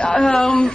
Um,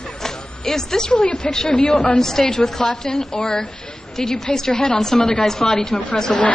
is this really a picture of you on stage with Clapton, or did you paste your head on some other guy's body to impress a woman?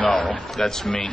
No, that's me.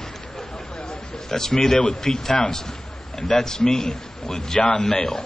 That's me there with Pete Townshend. And that's me with John Mayall.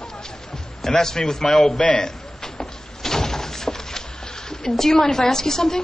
And that's me with my old band. Do you mind if I ask you something?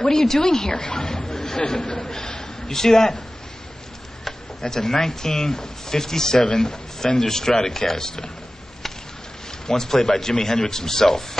What are you doing here? You see that? That's a 1957 Fender Stratocaster. Once played by Jimi Hendrix himself.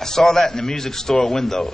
I saw that in the music store window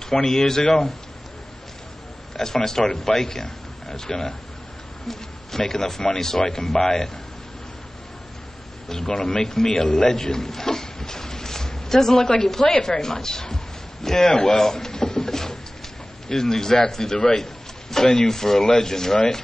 20 years ago. That's when I started biking. I was gonna make enough money so I can buy it. It was gonna make me a legend. Doesn't look like you play it very much. Yeah, well, isn't exactly the right venue for a legend, right?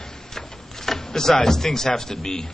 Besides, things have to be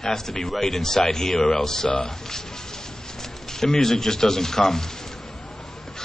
have to be right inside here, or else uh, the music just doesn't come.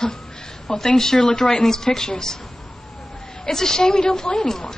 Well, things sure looked right in these pictures. It's a shame you don't play anymore.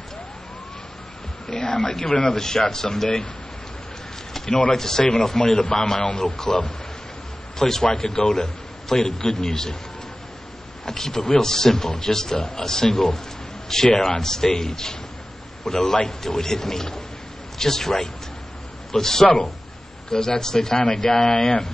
Yeah, I might give it another shot someday. You know, I'd like to save enough money to buy my own little club, place where I could go to play the good music. I keep it real simple, just a, a single chair on stage with a light that would hit me just right, but subtle, because that's the kind of guy I am.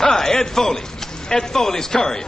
Hi, Ed Foley. Ed Foley's Courier.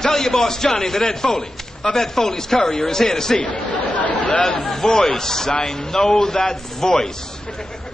Tell your boss Johnny that Ed Foley of Ed Foley's Courier is here to see him. That voice, I know that voice.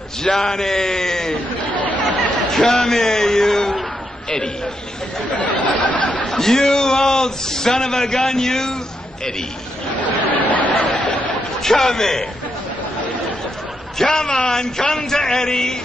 Johnny! Come here, you. Eddie, You old son of a gun, you. Eddie. Come here. Come on, come to Eddie.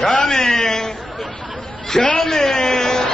Come here. Come here.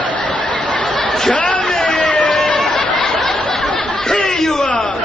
Come here. Here you are.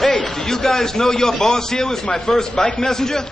Hey, do you guys know your boss here was my first bike messenger?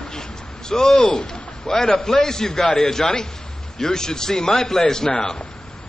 So, quite a place you've got here, Johnny. You should see my place now.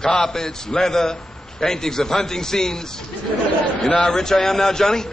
Carpets, leather, paintings of hunting scenes. You know how rich I am now, Johnny?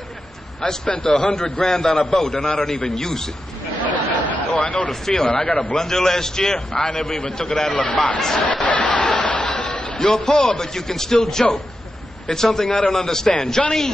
I spent a hundred grand on a boat and I don't even use it. Oh, I know the feeling. I got a blender last year. I never even took it out of the box. You're poor, but you can still joke. It's something I don't understand. Johnny,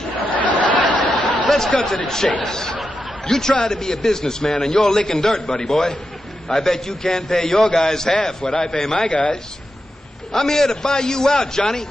let's cut to the chase. You try to be a businessman and you're licking dirt, buddy boy. I bet you can't pay your guys half what I pay my guys. I'm here to buy you out, Johnny.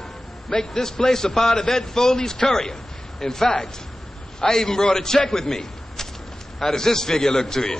Make this place a part of Ed Foley's courier. In fact, I even brought a check with me. How does this figure look to you?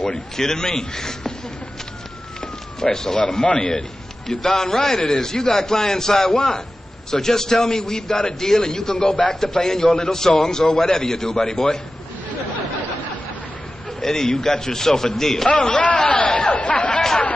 What are you kidding me? Boy, it's a lot of money, Eddie. You're darn right it is. You got clients I want. So just tell me we've got a deal and you can go back to playing your little songs or whatever you do, buddy boy. Eddie, you got yourself a deal. All right!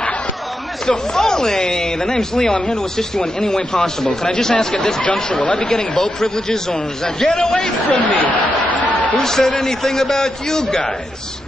Mr. Foley, the name's Leo. I'm here to assist you in any way possible. Can I just ask at this juncture, will I be getting boat privileges or is that... Get away from me! Who said anything about you guys?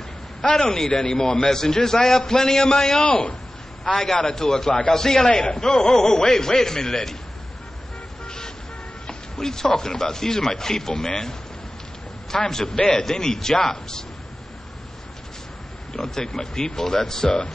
I don't need any more messengers. I have plenty of my own. I got a two o'clock. I'll see you later. No, oh, oh, wait, wait a minute, Eddie. What are you talking about? These are my people, man. Times are bad. They need jobs. You don't take my people. That's, uh.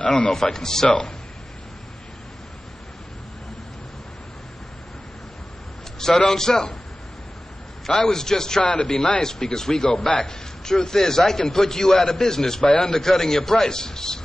I don't know if I can sell. So don't sell. I was just trying to be nice because we go back. Truth is, I can put you out of business by undercutting your prices.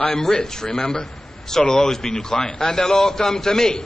I'm rich, remember? So there'll always be new clients. And they'll all come to me.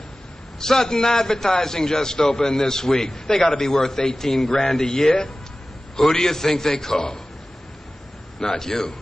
Sutton Advertising just opened this week. They got to be worth 18 grand a year. Who do you think they call? Not you.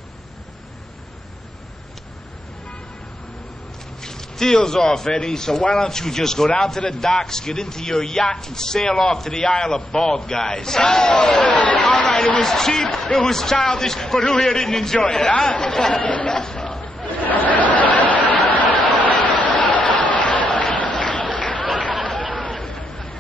Deal's off, Eddie, so why don't you just go down to the docks, get into your yacht, and sail off to the Isle of Bald Guys? All right, it was cheap, it was childish, but who here didn't enjoy it, huh?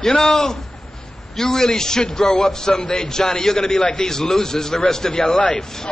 You know, You really should grow up someday, Johnny. You're going to be like these losers the rest of your life.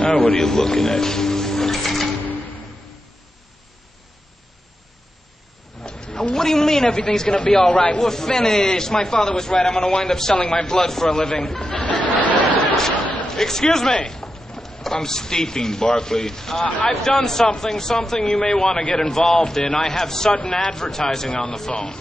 Now, what are you looking at? What do you mean everything's gonna be all right? We're finished. My father was right. I'm gonna wind up selling my blood for a living. Excuse me. I'm steeping, Barkley. Uh, I've done something, something you may want to get involved in. I have Sutton Advertising on the phone.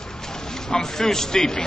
I'm through steeping.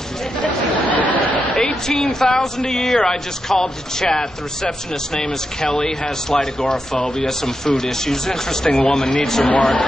18,000 a year. I just called to chat. The receptionist's name is Kelly, has slight agoraphobia, some food issues. Interesting woman, needs some work.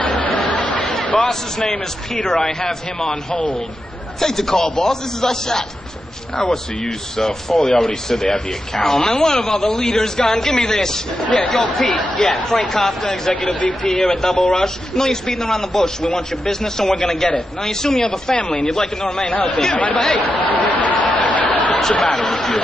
Boss's name is Peter. I have him on hold. Take the call, boss. This is our shot. Now, what's the use? Uh, Foley already said they have the account. Oh account. man, what have all the leaders gone? Give me this. Yeah, yo, Pete. Yeah, Frank Kafka, executive VP here at Double Rush. No use beating around the bush. We want your business, and we're gonna get it. Now, you assume you have a family, and you'd like it to remain healthy. Give me- Right, but hey, What's the matter with you?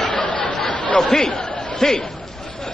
Yo, Pete. Pete.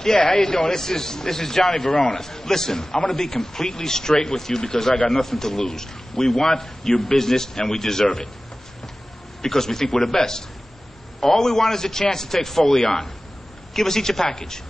Yeah, how you doing? This is this is Johnny Verona. Listen, I'm gonna be completely straight with you because I got nothing to lose. We want your business and we deserve it. Because we think we're the best. All we want is a chance to take Foley on. Give us each a package.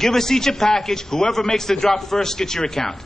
Give us each a package. Whoever makes the drop first gets your account.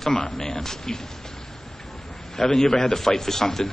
Come on, man. You, haven't you ever had to fight for something?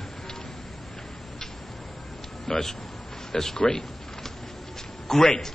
No, that's, that's great. Great.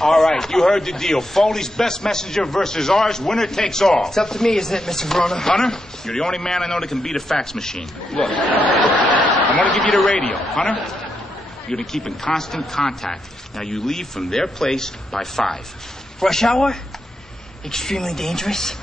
All right, you heard the deal. Foley's best messenger versus ours. Winner takes all. It's up to me, isn't it, Mr. Verona? Hunter, you're the only man I know that can beat a fax machine. Look, I'm going to give you the radio. Hunter, you're going to keep in constant contact. Now, you leave from their place by five. Rush hour? Extremely dangerous?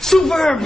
Superb!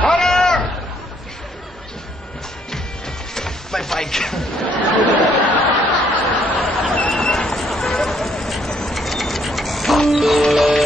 Hunter! My bike.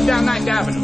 Head down Ninth Avenue.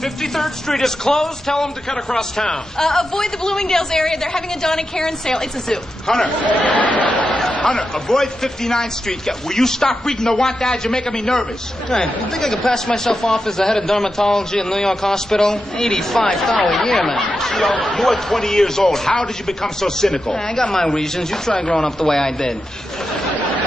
53rd Street is closed. Tell them to cut across town. Uh, avoid the Bloomingdale's area. They're having a Donna Karan sale. It's a zoo. Hunter. Hunter, avoid 59th Street. Get- Will you stop reading the want ads? You're making me nervous. hey, you think I could pass myself off as the head of dermatology at New York Hospital? Eighty-five thousand a year, man. You know, you are 20 years old. How did you become so cynical? I got my reasons. You try growing up the way I did.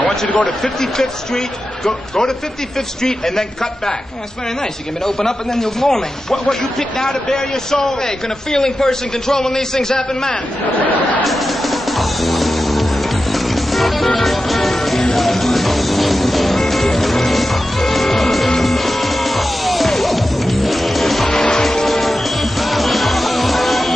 I want you to go to 55th Street. Go, go to 55th Street and then cut back. Yeah, that's very nice. You get me to open up and then you'll ignore me. What, what you picked now to bare your soul? Hey, can a feeling person control when these things happen, man?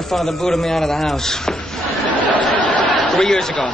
My father booted me out of the house. Three years ago.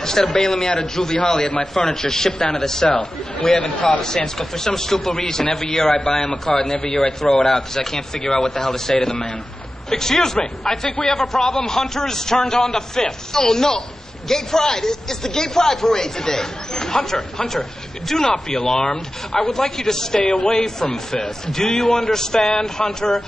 Instead of bailing me out of Juvie Hall, he had my furniture shipped down to the cell. We haven't talked since, but for some stupid reason, every year I buy him a card and every year I throw it out because I can't figure out what the hell to say to the man. Excuse me. I think we have a problem. Hunter's turned on to 5th. Oh, no. Gay Pride. It- It's the Gay Pride Parade today. Hunter, Hunter, do not be alarmed. I would like you to stay away from Fifth. Do you understand, Hunter?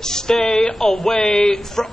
Stay away from.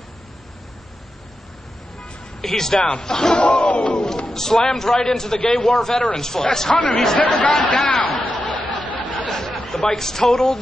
He's down. Oh. Slammed right into the gay war veterans float. That's Hunter. He's never gone down. The bike's totaled.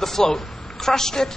The float crushed it.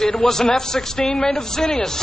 It was an F 16 made of zinnias.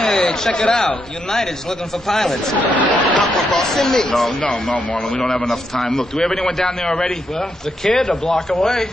Hey, check it out. United's looking for pilots. Uncle Boss, send me. No, no, no, Marlon. We don't have enough time. Look, do we have anyone down there already? Well, the kid a block away.